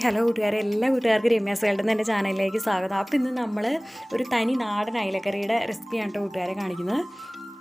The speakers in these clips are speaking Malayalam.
ഹലോ കൂട്ടുകാരെ. എല്ലാ കൂട്ടുകാർക്കും രമ്യാസ് വേൾഡ് എന്റെ ചാനലിലേക്ക് സ്വാഗതം. അപ്പോൾ ഇന്ന് നമ്മൾ ഒരു തനി നാടൻ അയലക്കറിയുടെ റെസിപ്പിയാണ് കേട്ടോ കൂട്ടുകാരെ കാണിക്കുന്നത്.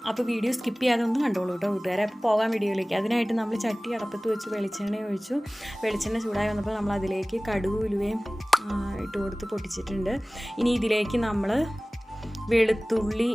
അപ്പോൾ വീഡിയോ സ്കിപ്പ് ചെയ്യാതെ ഒന്ന് കണ്ടോളൂ കേട്ടോ കൂട്ടുകാരെ. അപ്പോൾ പോകാൻ വീഡിയോയിലേക്ക്. അതിനായിട്ട് നമ്മൾ ചട്ടി അടപ്പത്ത് വെച്ച് വെളിച്ചെണ്ണ ഒഴിച്ചു. വെളിച്ചെണ്ണ ചൂടായി വന്നപ്പോൾ നമ്മൾ അതിലേക്ക് കടുക് ഉലുവയും ഇട്ട് കൊടുത്ത് പൊട്ടിച്ചിട്ടുണ്ട്. ഇനി ഇതിലേക്ക് നമ്മൾ വെളുത്തുള്ളി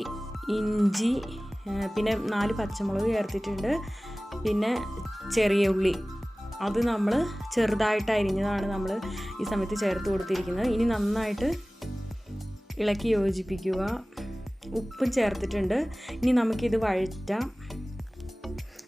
ഇഞ്ചി പിന്നെ നാല് പച്ചമുളക് ചേർത്തിട്ടുണ്ട്. പിന്നെ ചെറിയ ഉള്ളി. അത് നമ്മൾ ചെറുതായിട്ട് അരിഞ്ഞതാണ് നമ്മൾ ഈ സമയത്ത് ചേർത്ത് കൊടുത്തിരിക്കുന്നത്. ഇനി നന്നായിട്ട് ഇളക്കി യോജിപ്പിക്കുക. ഉപ്പും ചേർത്തിട്ടുണ്ട്. ഇനി നമുക്കിത് വഴറ്റാം.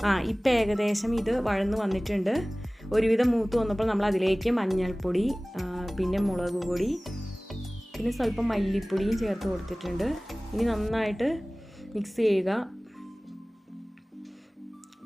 ആ ഇപ്പം ഏകദേശം ഇത് വഴന്ന് വന്നിട്ടുണ്ട്. ഒരുവിധം മൂത്ത് വന്നപ്പോൾ നമ്മൾ അതിലേക്ക് മഞ്ഞൾപ്പൊടി പിന്നെ മുളക് പൊടി പിന്നെ സ്വല്പം മല്ലിപ്പൊടിയും ചേർത്ത് കൊടുത്തിട്ടുണ്ട്. ഇനി നന്നായിട്ട് മിക്സ് ചെയ്യുക.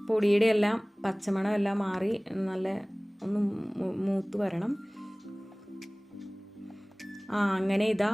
പൊടിയുടെ എല്ലാം പച്ചമണം എല്ലാം മാറി നല്ല ഒന്ന് മൂത്ത് വരണം. ആ അങ്ങനെ ഇതാ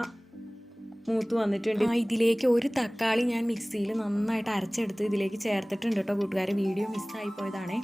മൂത്ത് വന്നിട്ടുണ്ട്. ഇതിലേക്ക് ഒരു തക്കാളി ഞാൻ മിക്സിയിൽ നന്നായിട്ട് അരച്ചെടുത്ത് ഇതിലേക്ക് ചേർത്തിട്ടുണ്ട് കേട്ടോ കൂട്ടുകാരെ. വീഡിയോ മിസ്സായി പോയതാണ്.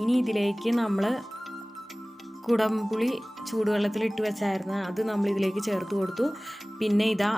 ഇനി ഇതിലേക്ക് നമ്മൾ കുടംപുളി ചൂടുവെള്ളത്തിൽ ഇട്ട് വെച്ചായിരുന്നു അത് നമ്മൾ ഇതിലേക്ക് ചേർത്ത് കൊടുത്തു. പിന്നെ ഇതാ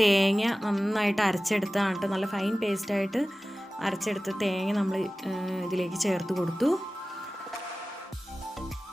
തേങ്ങ നന്നായിട്ട് അരച്ചെടുത്താണ് നല്ല ഫൈൻ പേസ്റ്റായിട്ട് അരച്ചെടുത്ത തേങ്ങ നമ്മൾ ഇതിലേക്ക് ചേർത്ത് കൊടുത്തു.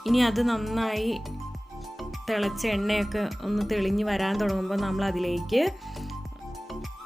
ഇനി അത് നന്നായി തിളച്ച എണ്ണയൊക്കെ ഒന്ന് തെളിഞ്ഞ് വരാൻ തുടങ്ങുമ്പോൾ നമ്മൾ അതിലേക്ക്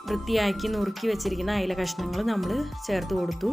വൃത്തിയാക്കി നുറുക്കി വെച്ചിരിക്കുന്ന അയില കഷ്ണങ്ങൾ നമ്മൾ ചേർത്ത് കൊടുത്തു.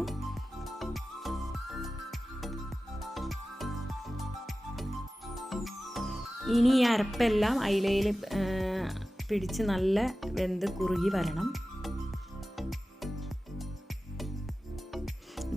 ഇനി ഈ അരപ്പെല്ലാം അയിലയിൽ പിടിച്ച് നല്ല വെന്ത് കുറുകി വരണം.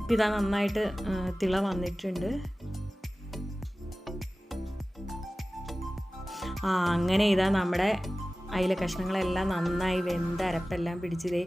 ഇപ്പം ഇതാ നന്നായിട്ട് തിള വന്നിട്ടുണ്ട്. ആ അങ്ങനെ ഇതാ നമ്മുടെ അതിലെ കഷ്ണങ്ങളെല്ലാം നന്നായി വെന്ത് അരപ്പെല്ലാം പിടിച്ചതേ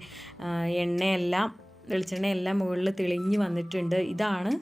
എണ്ണയെല്ലാം വെളിച്ചെണ്ണയെല്ലാം മുകളിൽ തെളിഞ്ഞ് വന്നിട്ടുണ്ട്. ഇതാണ്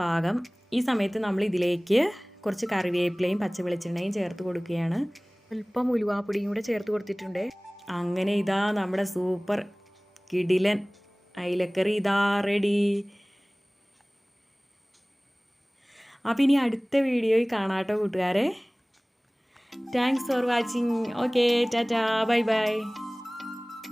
പാകം. ഈ സമയത്ത് നമ്മൾ ഇതിലേക്ക് കുറച്ച് കറിവേപ്പിലയും പച്ച വെളിച്ചെണ്ണയും ചേർത്ത് കൊടുക്കുകയാണ്. അല്പം ഉലുവാപ്പൊടിയും കൂടെ ചേർത്ത് കൊടുത്തിട്ടുണ്ട്. അങ്ങനെ ഇതാ നമ്മുടെ സൂപ്പർ കിടിലൻ അയിലക്കറി ഇതാ റെഡി അപ്പം ഇനി അടുത്ത വീഡിയോയിൽ കാണാട്ടോ കൂട്ടുകാരെ. Thanks for watching okay tata bye bye